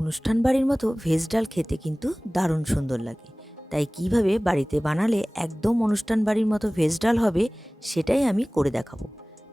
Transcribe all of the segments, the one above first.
অনুষ্ঠান বাড়ির মতো ভেজ ডাল খেতে কিন্তু দারুণ সুন্দর লাগে। তাই কীভাবে বাড়িতে বানালে একদম অনুষ্ঠান বাড়ির মতো ভেজ ডাল হবে সেটাই আমি করে দেখাবো।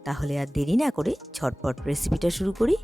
তাহলে আর দেরি না করে ঝটপট রেসিপিটা শুরু করি।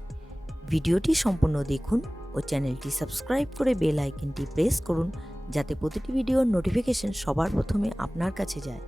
ভিডিওটি সম্পূর্ণ দেখুন ও চ্যানেলটি সাবস্ক্রাইব করে বেল আইকনটি প্রেস করুন যাতে প্রতিটি ভিডিওর নোটিফিকেশন সবার প্রথমে আপনার কাছে যায়।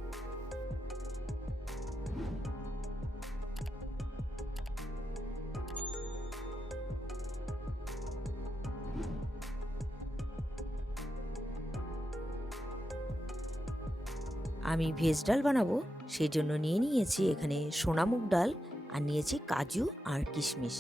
আমি ভেজ ডাল বানাবো সেই জন্য নিয়ে নিয়েছি এখানে সোনামুগ ডাল আর নিয়েছি কাজু আর কিশমিশ।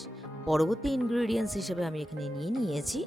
পরবর্তী ইনগ্রেডিয়েন্টস হিসেবে আমি এখানে নিয়ে নিয়েছি।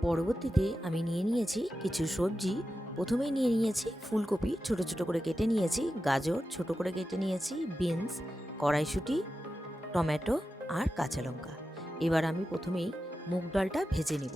পরবর্তীতে আমি নিয়ে নিয়েছি কিছু সবজি। প্রথমেই নিয়ে নিয়েছি ফুলকপি, ছোট ছোট করে কেটে নিয়েছি, গাজর, ছোট করে কেটে নিয়েছি, বিনস, কড়াইশুঁটি, টমেটো আর কাঁচা লঙ্কা। এবার আমি প্রথমেই মুগ ডালটা ভেজে নিব।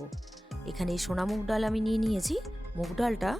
এখানে সোনা মুগ ডাল আমি নিয়ে নিয়েছি। মুগ ডালটা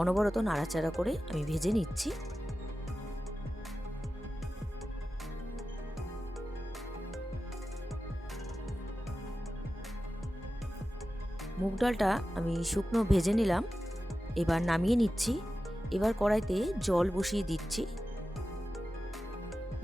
অনবরত নাড়াচাড়া করে আমি ভেজে নিচ্ছি। মুগ ডালটা আমি শুকনো ভেজে নিলাম, এবার নামিয়ে নিচ্ছি। এবার কড়াইতে জল বসিয়ে দিচ্ছি।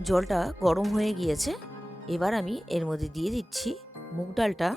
জলটা গরম হয়ে গিয়েছে, এবার আমি এর মধ্যে দিয়ে দিচ্ছি মুগ ডালটা।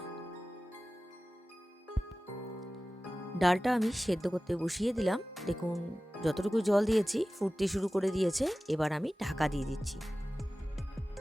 ডালটা আমি সেদ্ধ করতে বসিয়ে দিলাম। দেখুন, যতটুকু জল দিয়েছি, ফুটতে শুরু করে দিয়েছে। এবার আমি ঢাকা দিয়ে দিচ্ছি।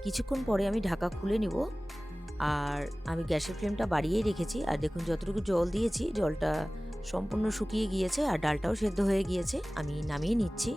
কিছুক্ষণ পরে আমি ঢাকা খুলে নিব। আর আমি গ্যাসের ফ্লেমটা বাড়িয়েই রেখেছি। আর দেখুন, যতটুকু জল দিয়েছি, জলটা সম্পূর্ণ শুকিয়ে গিয়েছে আর ডালটাও সেদ্ধ হয়ে গিয়েছে। আমি নামিয়ে নিচ্ছি।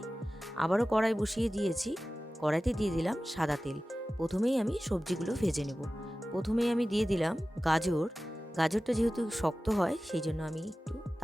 আবারও কড়াই বসিয়ে দিয়েছি। কড়াইতে দিয়ে দিলাম সাদা তেল। প্রথমেই আমি সবজিগুলো ভেজে নেব। প্রথমেই আমি দিয়ে দিলাম গাজর। গাজরটা যেহেতু শক্ত হয়, সেই জন্য আমি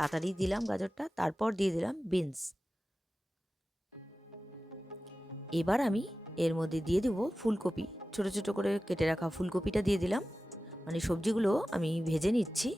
তাড়াতাড়ি দিলাম গাজরটা, তারপর দিয়ে দিলাম বিনস এবার আমি এর মধ্যে দিয়ে দেবো ফুলকপি। ছোট ছোট করে কেটে রাখা ফুলকপিটা দিয়ে দিলাম। মানে সবজিগুলো আমি ভেজে নিচ্ছি।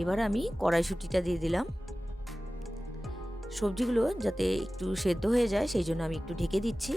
এবার আমি কড়াইশুটিটা দিয়ে দিলাম। সবজিগুলো যাতে একটু সেদ্ধ হয়ে যায়, সেই জন্য আমি একটু ঢেকে দিচ্ছি।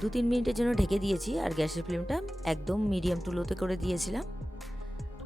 দু তিন মিনিটের জন্য ঢেকে দিয়েছি আর গ্যাসের ফ্লেমটা একদম মিডিয়াম টু লোতে করে দিয়েছিলাম।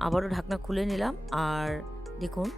আবারও ঢাকনা খুলে নিলাম আর দেখুন,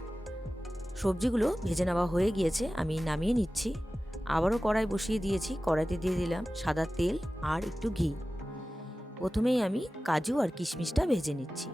সবজিগুলো ভেজে নেওয়া হয়ে গিয়েছে, আমি নামিয়ে নিচ্ছি। আবারও কড়াই বসিয়ে দিয়েছি, কড়াইতে দিয়ে দিলাম সাদা তেল আর একটু ঘি। প্রথমেই আমি কাজু আর কিশমিশটা ভেজে নিচ্ছি।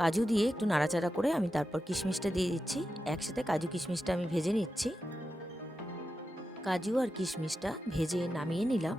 কাজু দিয়ে একটু নাড়াচাড়া করে আমি তারপর কিশমিশটা দিয়ে দিচ্ছি। একসাথে কাজু কিশমিশটা আমি ভেজে নিচ্ছি। কাজু আর কিশমিশটা ভেজে নামিয়ে নিলাম।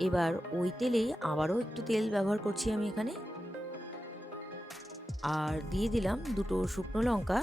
এবার ওই তেলেই আবারও একটু তেল ব্যবহার করছি আমি এখানে। আর দিয়ে দিলাম দুটো শুকনো লঙ্কা।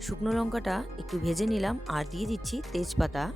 শুকনো লঙ্কাটা একটু ভেজে নিলাম আর দিয়ে দিচ্ছি তেজপাতা।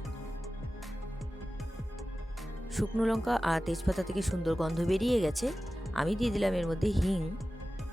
শুকনো লঙ্কা আর তেজপাতা থেকে সুন্দর গন্ধ বেরিয়ে গেছে। আমি দিয়ে দিলাম এর মধ্যে হিং।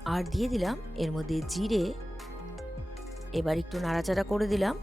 আর দিয়ে দিলাম এর মধ্যে জিরে। এবার একটু নাড়াচাড়া করে দিলাম।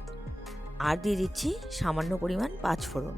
আর দিয়ে দিচ্ছি সামান্য পরিমাণ পাঁচ ফোড়ন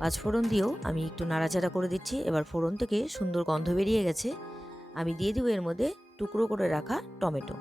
পাঁচ ফোড়ন দিয়েও আমি একটু নাড়াচাড়া করে দিচ্ছি। এবার ফোড়ন থেকে সুন্দর গন্ধ বেরিয়ে গেছে। আমি দিয়ে দিব এর মধ্যে টুকরো করে রাখা টমেটো।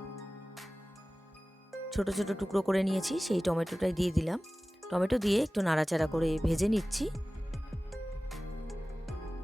ছোট ছোট টুকরো করে নিয়েছি, সেই টমেটোটাই দিয়ে দিলাম। টমেটো দিয়ে একটু নাড়াচাড়া করে ভেজে নিচ্ছি।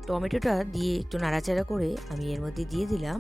টমেটোটা দিয়ে একটু নাড়াচাড়া করে আমি এর মধ্যে দিয়ে দিলাম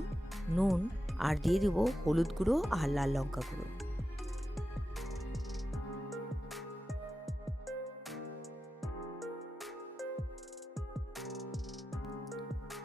নুন, আর দিয়ে দিব হলুদ গুঁড়ো আর লাল লঙ্কা গুঁড়ো।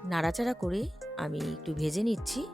নাড়াচাড়া করে আমি একটু ভেজে নিচ্ছি।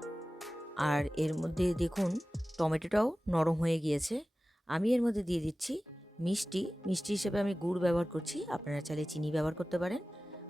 আর এর মধ্যে দেখুন, টমেটোটাও নরম হয়ে গিয়েছে। আমি এর মধ্যে দিয়ে দিচ্ছি মিষ্টি। মিষ্টি হিসেবে আমি গুড় ব্যবহার করছি। আপনারা চাইলে চিনি ব্যবহার করতে পারেন।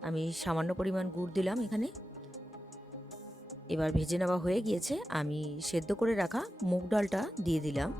আমি সামান্য পরিমাণ গুড় দিলাম এখানে। এবার ভেজে নেওয়া হয়ে গিয়েছে। আমি সেদ্ধ করে রাখা মুগ ডালটা দিয়ে দিলাম।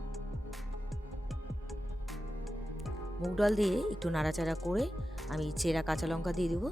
মুগ ডাল দিয়ে একটু নাড়াচাড়া করে আমি চেরা কাঁচা লঙ্কা দিয়ে দেবো।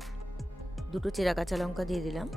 দুটো চেরা কাঁচা লঙ্কা দিয়ে দিলাম।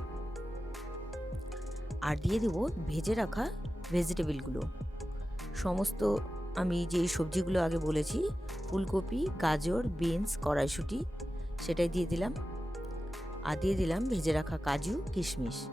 আর দিয়ে দেবো ভেজে রাখা ভেজিটেবিলগুলো। সমস্ত আমি যেই সবজিগুলো আগে বলেছি, ফুলকপি, গাজর, বিনস, কড়াইশুঁটি, সেটাই দিয়ে দিলাম। আর দিয়ে দিলাম ভেজে রাখা কাজু, কিশমিশ।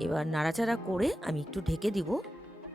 এবার নাড়াচাড়া করে আমি একটু ঢেকে দিব।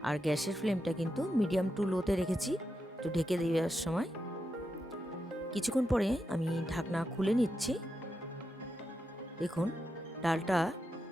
আর গ্যাসের ফ্লেমটা কিন্তু মিডিয়াম টু লোতে রেখেছি। একটু ঢেকে দেওয়ার সময় কিছুক্ষণ পরে আমি ঢাকনা খুলে নিচ্ছি। দেখুন, ডালটা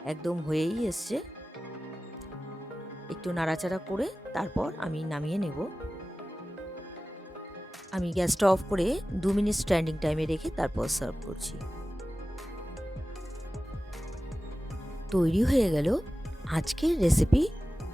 একদম হয়েই এসছে। একটু নাড়াচাড়া করে তারপর আমি নামিয়ে নেব। আমি গ্যাসটা অফ করে দু মিনিট স্ট্যান্ডিং টাইমে রেখে তারপর সার্ভ করছি। তৈরি হয়ে গেল আজকের রেসিপি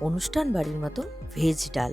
অনুষ্ঠান বাড়ির মতো ভেজ ডাল।